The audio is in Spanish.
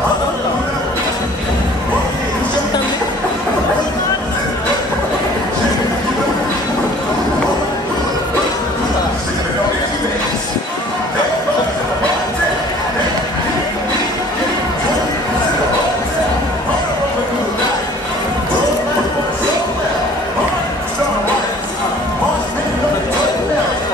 Adamlar.